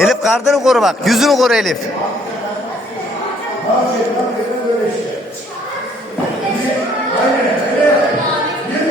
Elif karnını koru bak. Yüzünü koru Elif.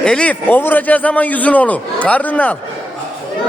Elif o vuracağı zaman yüzün olur. Karnını al.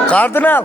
Karnını al.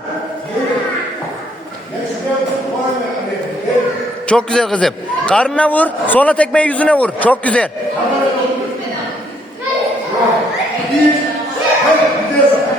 Çok güzel kızım. Karnına vur. Sonra tekmeyi yüzüne vur. Çok güzel.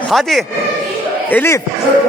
Hadi. Elif.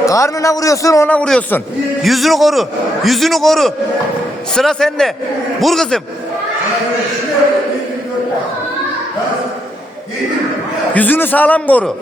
Karnına vuruyorsun ona vuruyorsun. Yüzünü koru. Yüzünü koru. Sıra sende. Vur kızım. Yüzünü sağlam koru.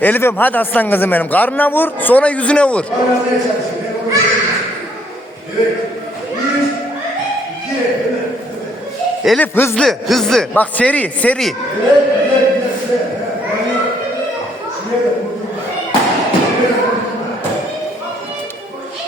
Elif'im hadi aslan kızım benim. Karnına vur sonra yüzüne vur. Elif hızlı hızlı. Bak seri seri.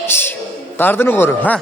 Şşş, Gardını koru. Ha.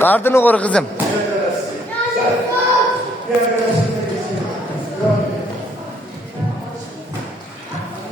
Gardını koru kızım.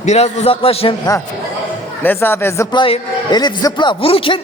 Biraz uzaklaşın. Ha. Mesafe zıplayın. Elif zıpla. Vururken.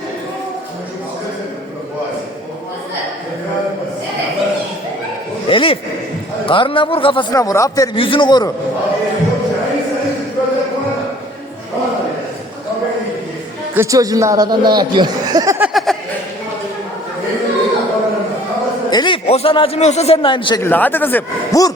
Elif. Karnına vur kafasına vur. Aferin yüzünü koru. Kız çocuğunla aradan da yapıyor. Elif o sana acımıyorsa sen de aynı şekilde. Hadi kızım vur.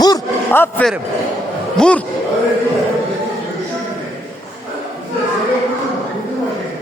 Vur. Aferin. Vur.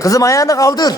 Kızım ayağını kaldır.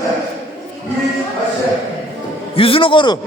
Yüzünü koru.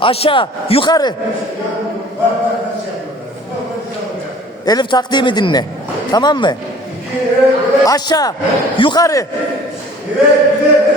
Aşağı, yukarı. Elif taktiğimi dinle. Tamam mı? Aşağı, yukarı.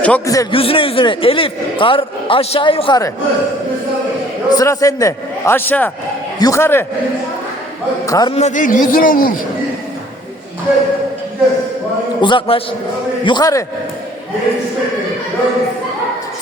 Çok güzel. Yüzüne yüzüne. Elif, kar aşağı yukarı. Sıra sende. Aşağı, yukarı. Karnına değil, yüzüne vur. Uzaklaş. Yukarı.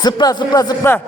Zıpla zıpla zıpla.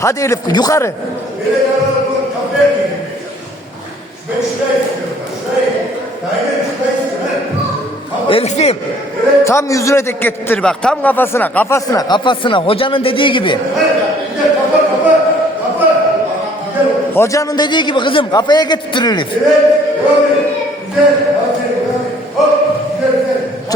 Hadi Elif yukarı. Elif'im tam yüzüne tek getir bak tam kafasına kafasına kafasına hocanın dediği gibi. Hocanın dediği gibi kızım kafaya getirtir Elif.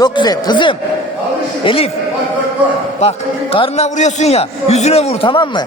Çok güzel kızım. Elif. Bak karnına vuruyorsun ya yüzüne vur tamam mı?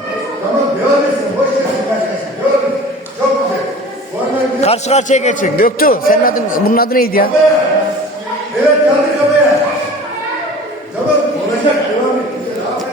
Karşı karşıya geçin. Göktuğ senin adın bunun adı neydi ya?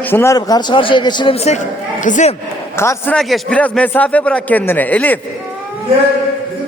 Şunları karşı karşıya geçirebilsek. Kızım karşısına geç biraz mesafe bırak kendine Elif.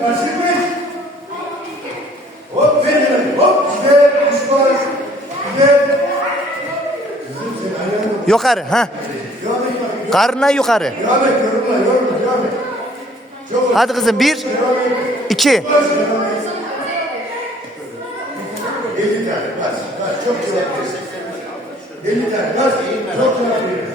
Hop Yukarı ha. Karnına yukarı. Hadi kızım bir, iki.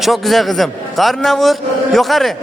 Çok güzel kızım. Karnına vur. Yukarı.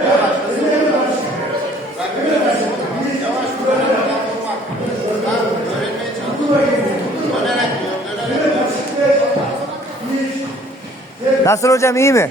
Nasıl hocam iyi mi?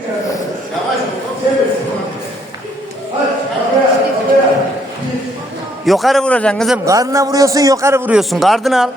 Yukarı vuracaksın kızım. Karnına vuruyorsun, yukarı vuruyorsun. Gardını al.